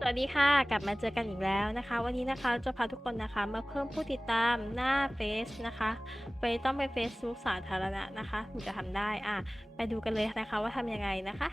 สวัสดีค่ะ กลับมาเจอกันอีกแล้วนะคะ วันนี้นะคะจะพาทุกคนนะคะมาเพิ่มผู้ติดตามหน้าเฟซนะคะเฟซต้องเป็นเฟซบุ๊กสาธารณะนะคะถึงจะทำได้อะไปดูกันเลยนะคะว่าทำยังไงนะคะ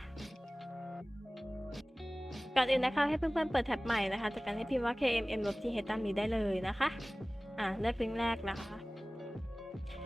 ก่อนอื่นนะคะให้เพื่อนๆเปิดแท็บใหม่นะคะจากการให้พิมพ์ว่า KMM ลบ TH ตามนี้ได้เลยนะคะอะเลือกลิงก์แรกนะคะ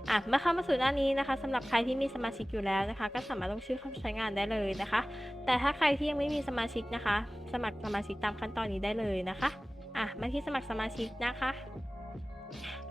อะเมื่อเข้ามาสู่หน้านี้นะคะสำหรับใครที่มีสมาชิกอยู่แล้วนะคะ ก็สามารถลงชื่อเข้าใช้งานได้เลยนะคะ แต่ถ้าใครที่ยังไม่มีสมาชิกนะคะ สมัครสมาชิกตามขั้นตอนนี้ได้เลยนะคะอะมาที่สมัครสมาชิกนะคะ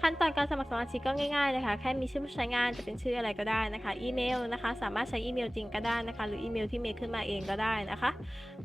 ขั้นตอนการสมัครสมาชิกก็ง่ายๆเลยค่ะแค่มีชื่อผู้ใช้งานจะเป็นชื่ออะไรก็ได้นะคะอีเมลนะคะ สามารถใช้อีเมลจริงก็ได้นะคะ หรืออีเมลที่เมคขึ้นมาเองก็ได้นะคะ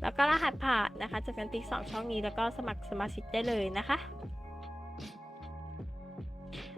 แล้วก็รหัสผ่านนะคะจากนั้นติ๊กสองช่องนี้แล้วก็สมัครสมาชิกได้เลยนะคะ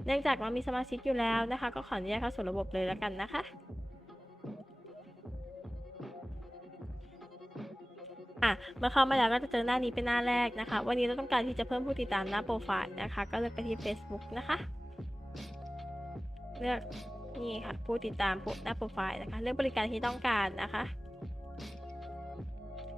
เนื่องจากเรามีสมาชิกอยู่แล้วนะคะ ก็ขออนุญาตเข้าสู่ระบบเลยแล้วกันนะคะ อะเมื่อเข้ามาแล้วก็จะเจอหน้านี้เป็นหน้าแรกนะคะ วันนี้เราต้องการที่จะเพิ่มผู้ติดตามหน้าโปรไฟล์นะคะ ก็เลือกไปที่ Facebook นะคะ เลือกนี่ค่ะ ผู้ติดตามหน้าโปรไฟล์นะคะ เลือกบริการที่ต้องการนะคะ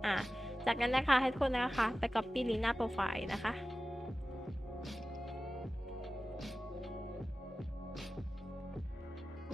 อะจากนั้นนะคะให้ทุกคนนะคะ ไป copy ลิงก์หน้าโปรไฟล์นะคะ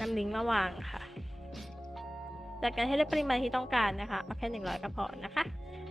นำลิงก์มาวางค่ะ จากนั้นให้เลือกปริมาณที่ต้องการนะคะ เอาแค่ 100 ก็พอนะคะ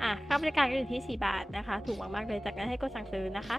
อะค่าบริการก็อยู่ที่ 4 บาทนะคะ ถูกมากๆเลยจากนั้นให้กดสั่งซื้อนะคะ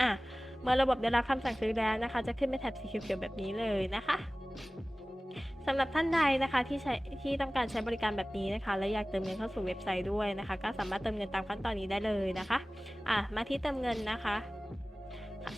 อะเมื่อระบบได้รับคำสั่งซื้อแล้วนะคะ จะขึ้นเป็นแถบสีเขียวๆแบบนี้เลยนะคะสำหรับท่านใดนะคะที่ใช้ที่ต้องการใช้บริการแบบนี้นะคะ และอยากเติมเงินเข้าสู่เว็บไซต์ด้วยนะคะ ก็สามารถเติมเงินตามขั้นตอนนี้ได้เลยนะคะ อะมาที่เติมเงินนะคะ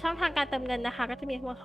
ช่องทางการเติมเงินนะคะ ก็จะมีทั้งหมด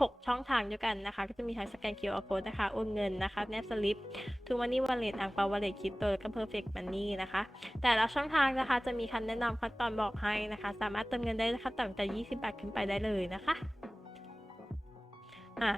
หกช่องทางด้วยกันนะคะ ก็จะมีทั้งสแกน QR code นะคะโอนเงินนะคะแนบสลิปทูมันนี่วอลเล็ตอ่างเปาวอลเล็ตคริปโตแล้วก็เพอร์เฟกต์มันนี่นะคะ แต่ละช่องทางนะคะจะมีคำแนะนำขั้นตอนบอกให้นะคะ สามารถเติมเงินได้ขั้นต่ำแต่20 บาทขึ้นไปได้เลยนะคะอะ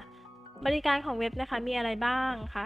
บริการของเว็บนะคะมีอะไรบ้างคะ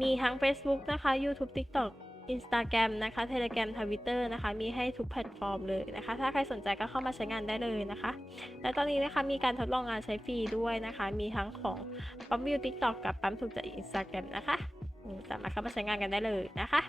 มีทั้ง Facebook นะคะ YouTube TikTok Instagram นะคะ Telegram Twitter นะคะ มีให้ทุกแพลตฟอร์มเลยนะคะ ถ้าใครสนใจก็เข้ามาใช้งานได้เลยนะคะ และตอนนี้นะคะมีการทดลองงานใช้ฟรีด้วยนะคะ มีทั้งของปั๊มวิว TikTok กับปั๊มถูกใจ Instagram นะคะ สามารถเข้ามาใช้งานกันได้เลยนะคะ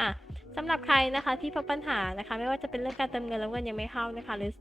อะสำหรับใครนะคะที่พบปัญหานะคะ ไม่ว่าจะเป็นเรื่องการเติมเงินแล้วเงินยังไม่เข้านะคะ หรือ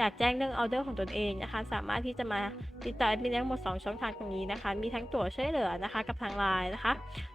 อยากแจ้งเรื่องออเดอร์ของตนเองนะคะ สามารถที่จะมาติดต่อแอดมินได้ทั้งหมด 2 ช่องทางตรงนี้นะคะ มีทั้งตั๋วช่วยเหลือนะคะกับทางไลน์นะคะ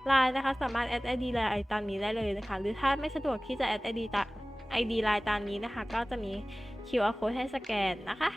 ไลน์นะคะสามารถแอดไอดีไลน์ตามนี้ได้เลยนะคะ หรือถ้าไม่สะดวกที่จะแอดไอดีตาไอดีไลน์ตามนี้นะคะ ก็จะมี QR code ให้สแกนนะคะ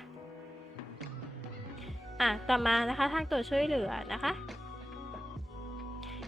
อะต่อมานะคะทางตัวช่วยเหลือนะคะ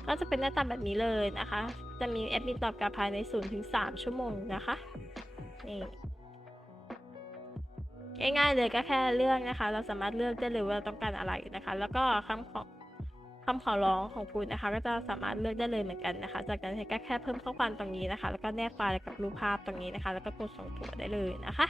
ก็จะเป็นหน้าตาแบบนี้เลยนะคะ จะมีแอดมินตอบกลับภายใน 0-3 ชั่วโมงนะคะนี่ ง่ายๆเลยก็แค่เลือกนะคะ เราสามารถเลือกได้เลยว่าเราต้องการอะไรนะคะ แล้วก็คำขอคำขอร้องของคุณนะคะ ก็จะสามารถเลือกได้เลยเหมือนกันนะคะ จากนั้นก็แค่เพิ่มข้อความตรงนี้นะคะ แล้วก็แนบไฟล์กับรูปภาพตรงนี้นะคะ แล้วก็กดส่งตัวได้เลยนะคะ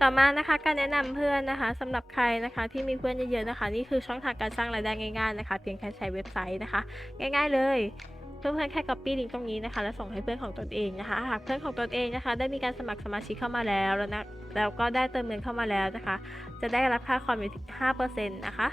ต่อมานะคะการแนะนำเพื่อนนะคะสำหรับใครนะคะที่มีเพื่อนเยอะๆนะคะ นี่คือช่องทางการสร้างรายได้ง่ายๆนะคะ เพียงแค่ใช้เว็บไซต์นะคะ ง่าย ๆเลย เพื่อนๆแค่ copy ลิงก์ตรงนี้นะคะ แล้วส่งให้เพื่อนของตนเองนะคะ หากเพื่อนของตนเองนะคะ ได้มีการสมัครสมาชิกเข้ามาแล้วแล้วนะแล้วก็ได้เติมเงินเข้ามาแล้วนะคะ จะได้รับค่าคอมอยู่ที่5%นะคะ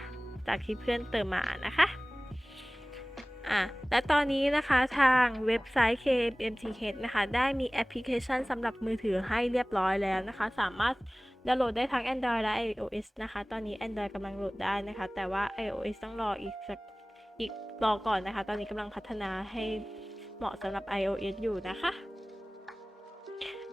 จากที่เพื่อนเติมมานะคะอะและตอนนี้นะคะทางเว็บไซต์ KMTH นะคะ ได้มีแอปพลิเคชันสำหรับมือถือให้เรียบร้อยแล้วนะคะ สามารถดาวน์โหลดได้ทั้ง Android และ iOS นะคะ ตอนนี้ Android กำลังโหลดได้นะคะ แต่ว่า iOS ต้องรออีกสัก อีกรอก่อนนะคะ ตอนนี้กำลังพัฒนาให้เหมาะสำหรับ iOS อยู่นะคะ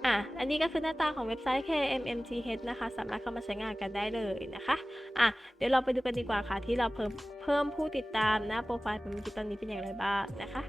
อะ อันนี้ก็คือหน้าตาของเว็บไซต์ KMMTH นะคะ สามารถเข้ามาใช้งานกันได้เลยนะคะ อะ เดี๋ยวเราไปดูกันดีกว่าค่ะ ที่เราเพิ่มเพิ่มผู้ติดตามหน้าโปรไฟล์เป็นมิตอนนี้เป็นอย่างไรบ้างนะคะ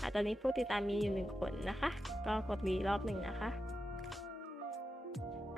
อะ ตอนนี้ผู้ติดตามมีอยู่หนึ่งคนนะคะ ก็กดรีรอบหนึ่งนะคะ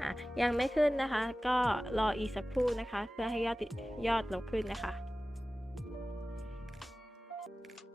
อะยังไม่ขึ้นนะคะ ก็รออีกสักครู่นะคะ เพื่อให้ยอดติดยอดเราขึ้นนะคะ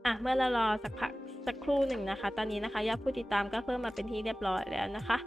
อะเมื่อเรารอสักพักสักครู่หนึ่งนะคะ ตอนนี้นะคะยอดผู้ติดตามก็เพิ่มมาเป็นที่เรียบร้อยแล้วนะคะ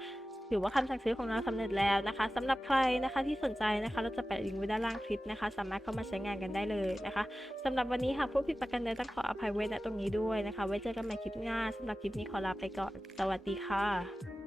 ถือว่าคำสั่งซื้อของเราสำเร็จแล้วนะคะ สำหรับใครนะคะที่สนใจนะคะ เราจะแปะลิงก์ไว้ด้านล่างคลิปนะคะ สามารถเข้ามาใช้งานกันได้เลยนะคะสำหรับวันนี้ค่ะผู้ผิดประกันใดต้องขออภัยไว้ณตรงนี้ด้วยนะคะ ไว้เจอกันใหม่คลิปหน้าสำหรับคลิปนี้ขอลาไปก่อน สวัสดีค่ะ